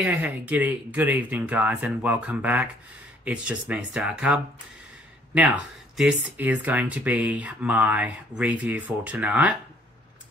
Hey, hey, hey, good, good evening, guys, and welcome back. It's just me, Starcub. Now, this is going to be my review for tonight,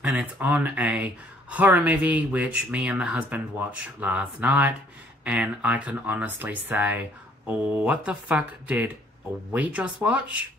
and it's on a horror movie which me and the husband watched last night, and I can honestly say, what the fuck did we just watch?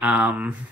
Um,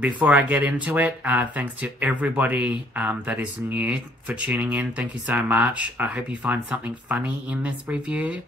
before I get into it, uh, thanks to everybody um, that is new for tuning in. Thank you so much. I hope you find something funny in this review.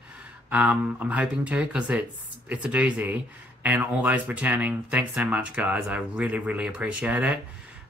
Um, I'm hoping to because it's it's a doozy. And all those returning, thanks so much, guys. I really, really appreciate it.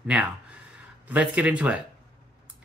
Now, let's get into it.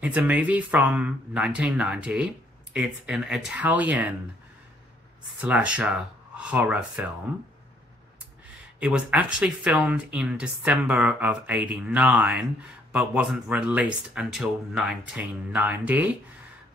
It's a movie from 1990. It's an Italian slasher horror film. It was actually filmed in December of 89, but wasn't released until 1990.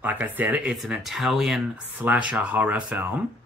Like I said, it's an Italian slasher horror film.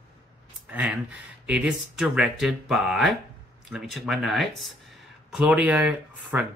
And it is directed by, let me check my notes, Claudio Frag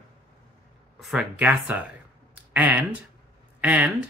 Fragasso. And, and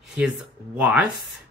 his wife,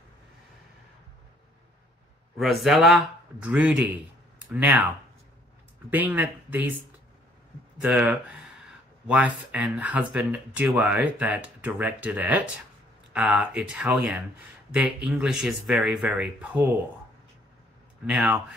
Rossella Drudi. Now, being that these the wife and husband duo that directed it are Italian, their English is very, very poor. Now,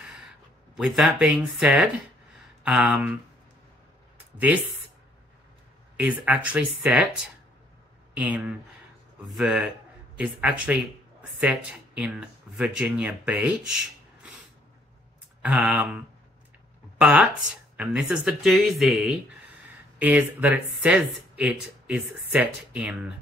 with that being said, um, this is actually set in the is actually set in Virginia Beach. Um, but, and this is the doozy, is that it says it is set in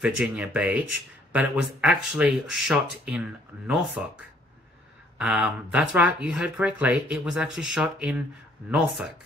Virginia Beach, but it was actually shot in Norfolk. Um, that's right, you heard correctly. It was actually shot in Norfolk.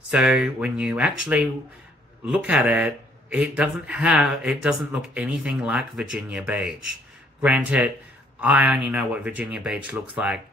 So when you actually look at it, it doesn't have, it doesn't look anything like Virginia Beach. Granted, I only know what Virginia Beach looks like,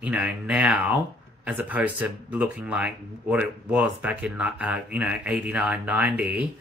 you know, now, as opposed to looking like what it was back in, uh, you know, 89, 90.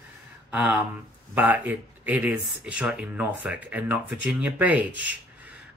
Um, but it, it is shot in Norfolk and not Virginia Beach.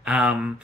Um,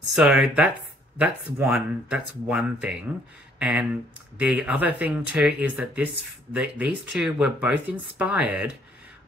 so that's, that's one, that's one thing. And the other thing too is that this, the, these two were both inspired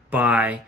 by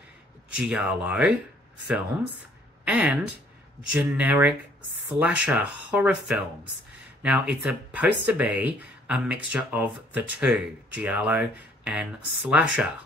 Giallo films and generic slasher horror films. Now, it's supposed to be a mixture of the two, Giallo and slasher.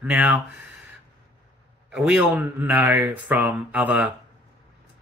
Now, we all know from other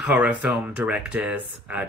horror film directors, uh,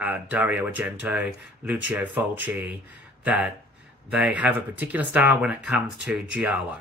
uh, Dario Argento, Lucio Fulci, that they have a particular style when it comes to Giallo.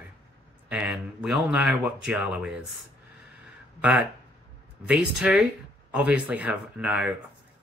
And we all know what Giallo is. But these two obviously have no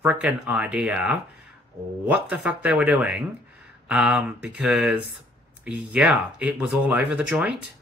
freaking idea what the fuck they were doing um, because, yeah, it was all over the joint.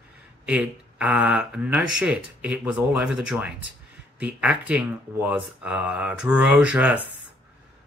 It, uh, no shit, it was all over the joint. The acting was atrocious.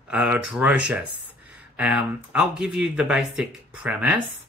Atrocious. Um, I'll give you the basic premise.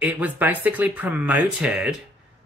It was basically promoted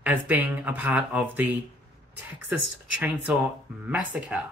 as being a part of the Texas Chainsaw Massacre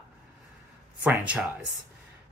franchise,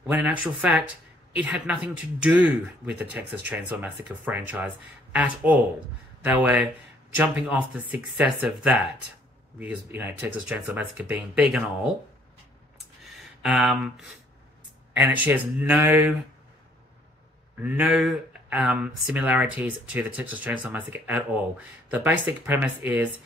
when in actual fact, it had nothing to do with the Texas Chainsaw Massacre franchise at all. They were jumping off the success of that, because, you know, Texas Chainsaw Massacre being big and all. Um, and it shares no, no um, similarities to the Texas Chainsaw Massacre at all. The basic premise is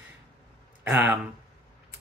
um,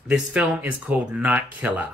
this film is called Night Killer.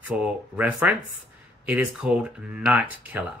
For reference, it is called Night Killer.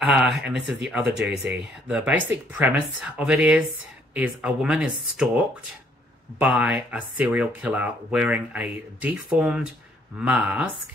Uh, and this is the other doozy. The basic premise of it is, is a woman is stalked by a serial killer wearing a deformed mask.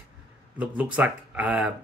Look, looks like a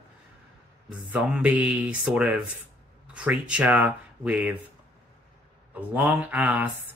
zombie sort of creature with long ass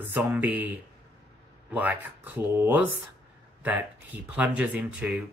zombie like claws that he plunges into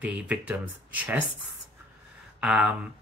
the victim's chests. Um,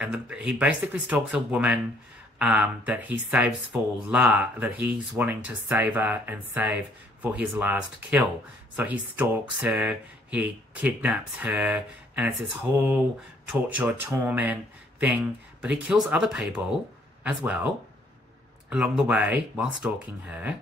and the, he basically stalks a woman um, that he saves for La, that he's wanting to save her and save for his last kill. So he stalks her, he kidnaps her, and it's this whole torture, torment thing. But he kills other people as well along the way while stalking her.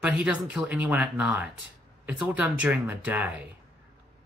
But he doesn't kill anyone at night. It's all done during the day.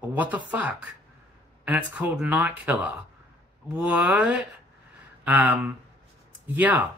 What the fuck? And it's called Night Killer. What? Um, yeah.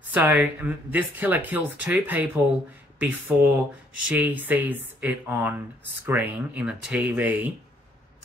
So um, this killer kills two people before she sees it on screen in the TV.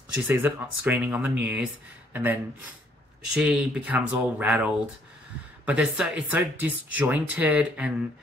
She sees it screening on the news, and then she becomes all rattled. But there's so it's so disjointed, and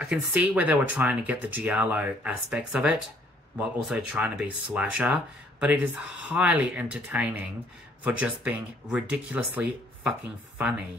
I can see where they were trying to get the giallo aspects of it, while also trying to be slasher. But it is highly entertaining for just being ridiculously fucking funny.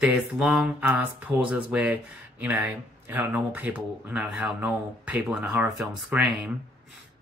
There's long ass pauses where, you know, how normal people, you know, how normal people in a horror film scream.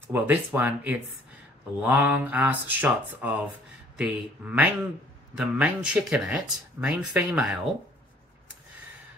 Well, this one, it's long ass shots of the main, the main chick in it, main female,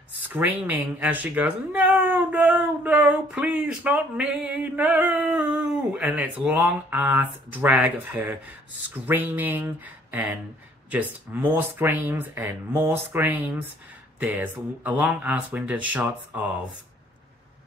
screaming as she goes, no, no, no, please not me, no. And it's long ass drag of her screaming and just more screams and more screams. There's a long ass winded shots of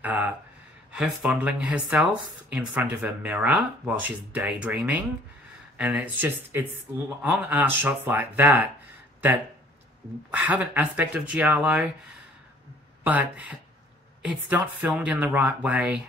uh, her fondling herself in front of a mirror while she's daydreaming. And it's just, it's long ass shots like that that have an aspect of Giallo, but it's not filmed in the right way,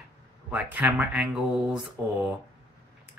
like camera angles or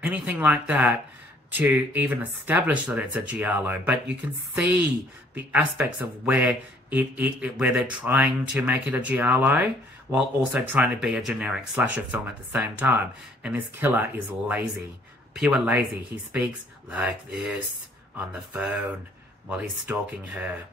anything like that to even establish that it's a giallo, but you can see the aspects of where it, it, it, where they're trying to make it a giallo while also trying to be a generic slasher film at the same time. And this killer is lazy, pure lazy. He speaks like this on the phone while he's stalking her.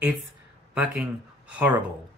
It's fucking horrible.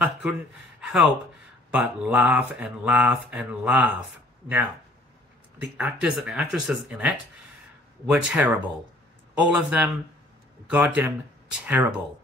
I couldn't help but laugh and laugh and laugh. Now, the actors and actresses in it were terrible. All of them, goddamn terrible.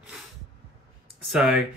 So,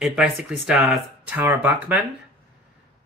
it basically stars Tara Buckman,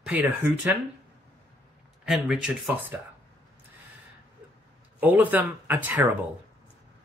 Peter Hooten, and Richard Foster. All of them are terrible.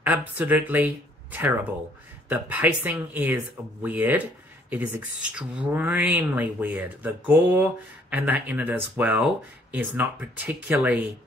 Absolutely terrible. The pacing is weird. It is extremely weird. The gore and that in it as well is not particularly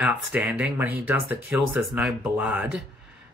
outstanding. When he does the kills, there's no blood.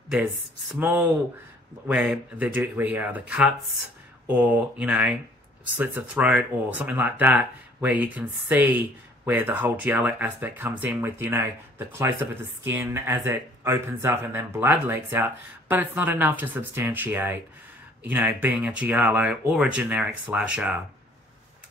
There's small where they do where are the cuts or you know slits of throat or something like that, where you can see where the whole giallo aspect comes in with you know the close up of the skin as it opens up and then blood leaks out. But it's not enough to substantiate you know being a giallo or a generic slasher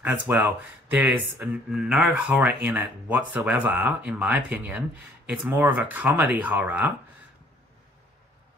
as well. There is no horror in it whatsoever, in my opinion. It's more of a comedy horror.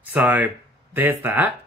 So there's that.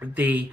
The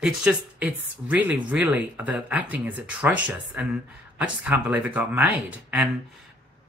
it's just it's really really the acting is atrocious and I just can't believe it got made. And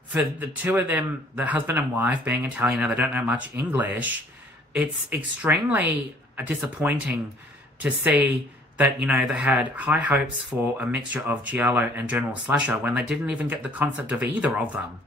for the two of them, the husband and wife being Italian, and they don't know much English. It's extremely disappointing to see that, you know, they had high hopes for a mixture of Giallo and General Slasher when they didn't even get the concept of either of them.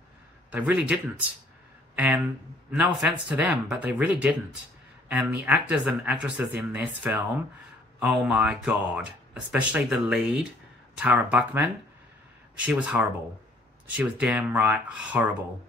They really didn't. And no offense to them, but they really didn't. And the actors and actresses in this film, oh my god. Especially the lead, Tara Buckman, she was horrible. She was damn right horrible.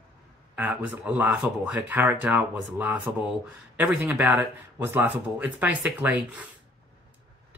Uh, it was laughable. Her character was laughable. Everything about it was laughable. It's basically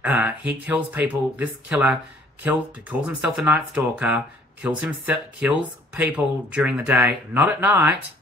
uh, he kills people. This killer kill, calls himself the Night Stalker. Kills himself, kills people during the day, not at night.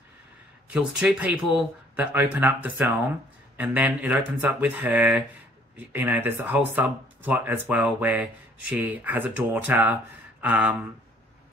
Kills two people that open up the film, and then it opens up with her. You know, there's a whole subplot as well where she has a daughter. Um,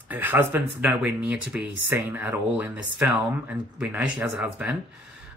her husband's nowhere near to be seen at all in this film, and we know she has a husband.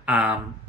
Um,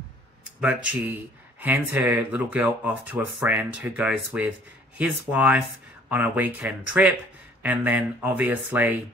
but she hands her little girl off to a friend who goes with his wife on a weekend trip. And then obviously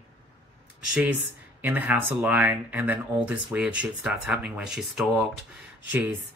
she's in the house alone, and then all this weird shit starts happening where she's stalked. She's,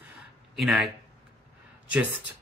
you know, just,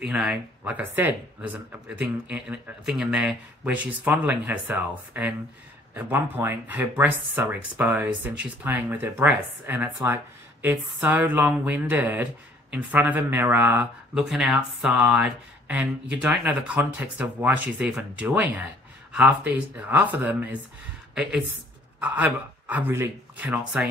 you know, like I said, there's a thing, a thing in there where she's fondling herself, and at one point her breasts are exposed, and she's playing with her breasts, and it's like it's so long-winded in front of a mirror, looking outside, and you don't know the context of why she's even doing it. Half these, half of them is, it's I, I really cannot say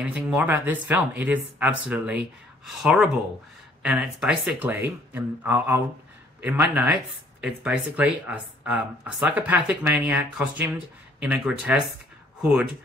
anything more about this film. It is absolutely horrible. And it's basically, and I'll, I'll in my notes, it's basically a, um, a psychopathic maniac costumed in a grotesque hood,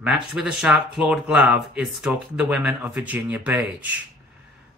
matched with a sharp clawed glove, is stalking the women of Virginia Beach,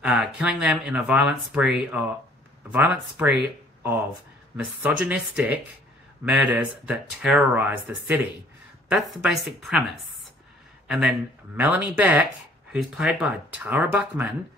uh, killing them in a violent spree, of, violent spree of misogynistic murders that terrorize the city. That's the basic premise. And then Melanie Beck, who's played by Tara Buckman,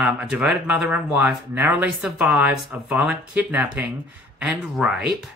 um, a devoted mother and wife, narrowly survives a violent kidnapping and rape.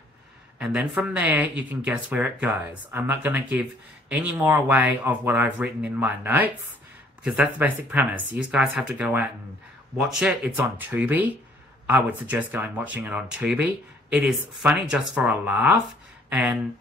And then from there, you can guess where it goes. I'm not going to give any more away of what I've written in my notes because that's the basic premise. You guys have to go out and watch it. It's on Tubi. I would suggest going watching it on Tubi. It is funny just for a laugh, and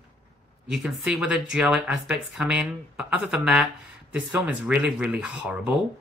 you can see where the giallo aspects come in, but other than that, this film is really, really horrible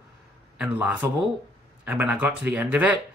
and laughable. And when I got to the end of it,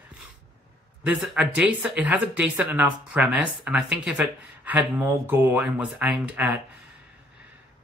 there's a decent, it has a decent enough premise, and I think if it had more gore and was aimed at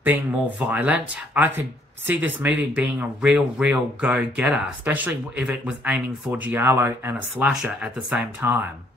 being more violent, I could see this movie being a real, real go-getter, especially if it was aiming for giallo and a slasher at the same time.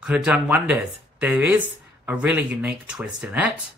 Could have done wonders. There is a really unique twist in it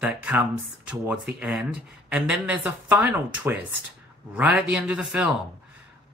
that comes towards the end. And then there's a final twist right at the end of the film,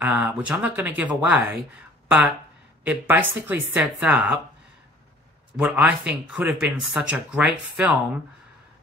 uh, which I'm not going to give away, but it basically sets up what I think could have been such a great film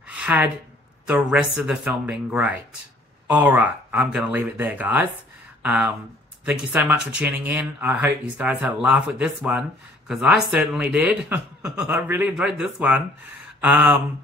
had the rest of the film been great. All right, I'm going to leave it there, guys. Um, thank you so much for tuning in. I hope you guys had a laugh with this one because I certainly did. I really enjoyed this one. Um,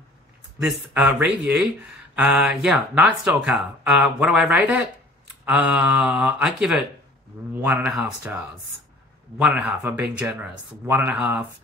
this uh, review, uh, yeah, Night Stalker. Uh, what do I rate it? Uh, I give it one and a half stars. One and a half. I'm being generous. One and a half.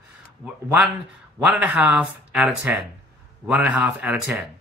One one and a half out of ten. One and a half out of ten.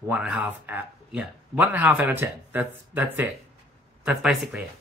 One and a half at yeah. One and a half out of ten. That's that's it. That's basically it.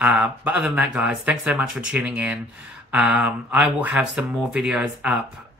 Uh, but other than that, guys, thanks so much for tuning in. Um, I will have some more videos up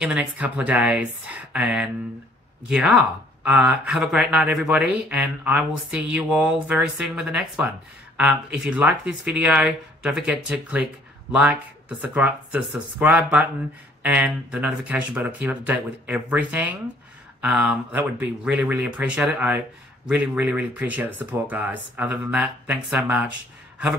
in the next couple of days. And yeah, uh, have a great night, everybody. And I will see you all very soon with the next one. Um, if you like this video, don't forget to click like, the subscribe, the subscribe button, and the notification bell to keep up to date with everything. Um, that would be really, really appreciated. I really, really, really appreciate the support, guys. Other than that, thanks so much. Have a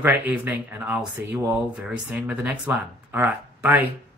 great evening, and I'll see you all very soon with the next one. All right, bye.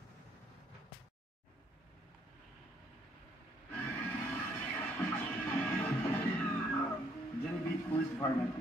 Department.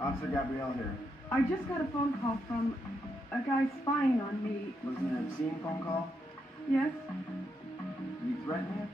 Officer Gabrielle here. I just got a phone call from a guy spying on me. Was it an obscene phone call? Yes? Did he threaten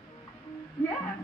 you? Yes.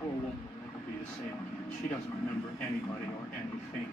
poor woman will never be the same again. She doesn't remember anybody or anything.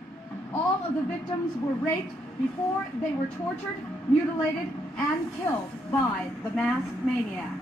All of the victims were raped before they were tortured, mutilated, and killed by the masked maniac.